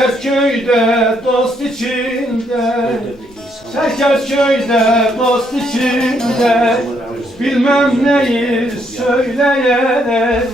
Herkes köyde dost içinde. Herkes köyde dost içinde. Bilmem neyi söyleyelim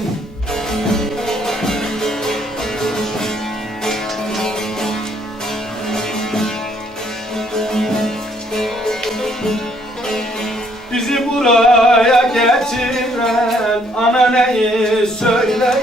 Bizi buraya getiren ana neyi Bizi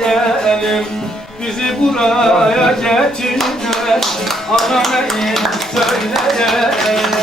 buraya getiren ana neyi söyleyelim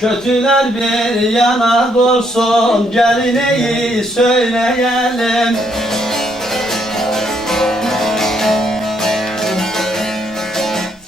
Kötüler bir yana dursun Gelin iyi söyleyelim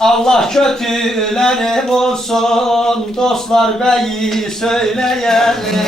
Allah kötüleri vursun Dostlar beyi söyleyelim.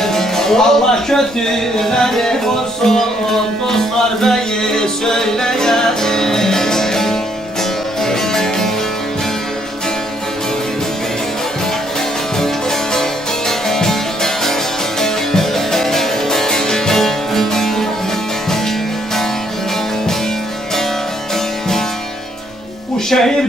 Allah kötüleri vursun Dostlar beyi söyleyelim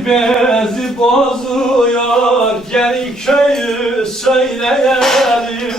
bezi bozuyor Gelin köyü söyleyelim.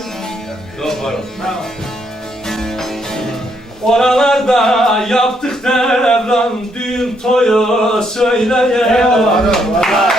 Oralarda yaptık devran Düğün toyu söyleyelim. Oralarda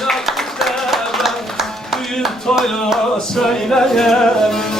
yaptık devran Düğün toyu söyleyelim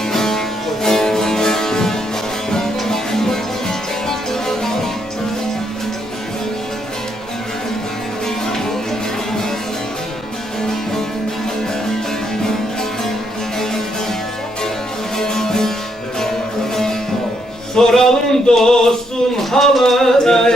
Soralım dostun halını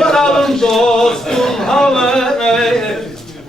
Soralım dostun halını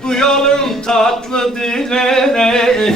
Duyalım tatlı dilini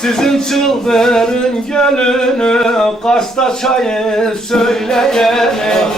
Sizin çıldırın gölünü Kars'ta çayı söyleyelim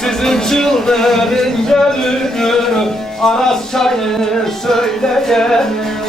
Sizin çıldırın gölünü Aras çayı söyleyelim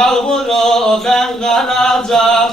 Bu halvuru ben kanacağım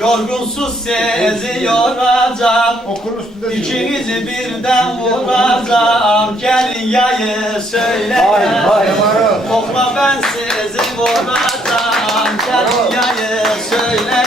Yorgunsuz sizi yoracağım İkinizi birden vuracağım. Gelin yayı söyleyin Kokla ben sizi vuracağım. Gelin yayı söyleyin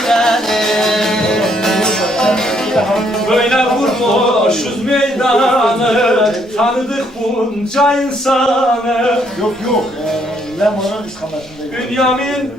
Böyle vurmuşuz meydanı. Tanıdık bunca insanı. Yok yok. Lemon'un iskametinde. Bünyamin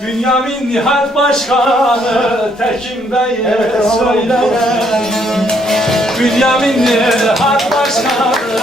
Bünyamin Nihat Başkanı Tekin Bey'e Evet, söylerim. Bünyamin Nihat Başkanı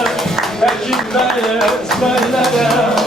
Tekin Bey'e söylerim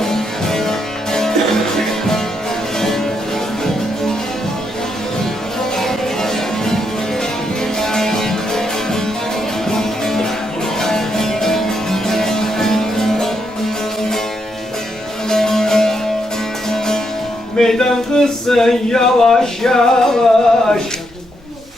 Meydan kızsın yavaş yavaş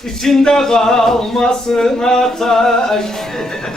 İçinde kalmasın ateş.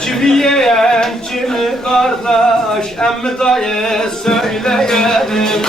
Kimi yeğen kimi kardeş Emmi dayı söyleyelim.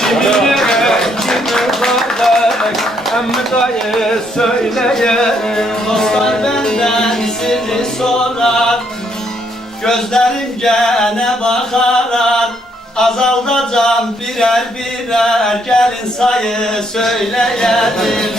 Kimi yeğen kimi kardeş Emmi dayı söyleyelim. Dostlar benden sizi sorar Gözlerim gene bakarar Azaldacağım birer birer Gelin sayı söyleyelim.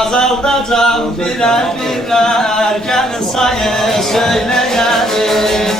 Azaldacağım birer birer Gelin sayı söyleyelim.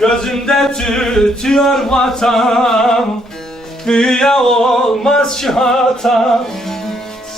Gözümde tütüyor vatan Büyüye olmaz hata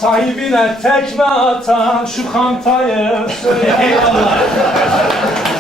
Sahibine tekme atan şu kantayı söyle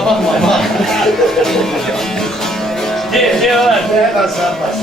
kusura bakma ama Ne kadar sarmaz.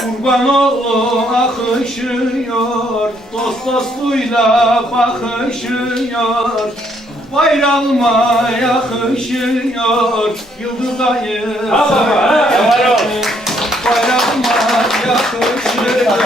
Kurban oğlu akışıyor, dost dostuyla bakışıyor. Bayrağıma yakışıyor, yıldız ayı Bayrağıma yakışıyor,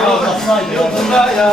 yıldız ayı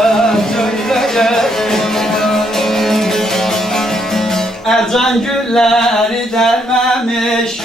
Ercan gülleri dermemiş.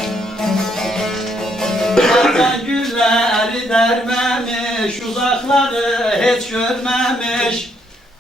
Ercan gülleri dermemiş. Uzakları hiç görmemiş.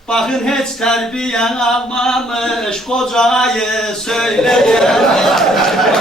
Bakın hiç terbiyen almamış. Kocayı söyleyemiş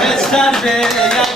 Hiç terbiye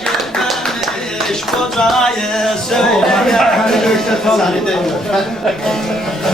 görmemiş. Kocayı söyleyemiş Seni demiyorum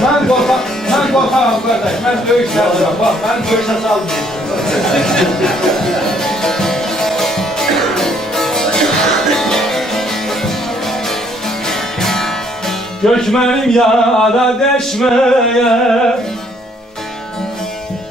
Ben korkak, ben korkağım kardeş, ben dövüş yapacağım. Bak ben dövüş yapacağım. Göçmenim yara deşmeye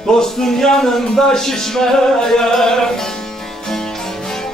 Dostun yanında şişmeye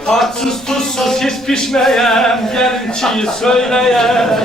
Tatsız tuzsuz hiç pişmeyen Gelin çiğ söyleyen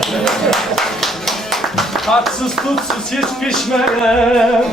Tatsız tutsuz hiç pişmeyen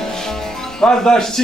Kardeş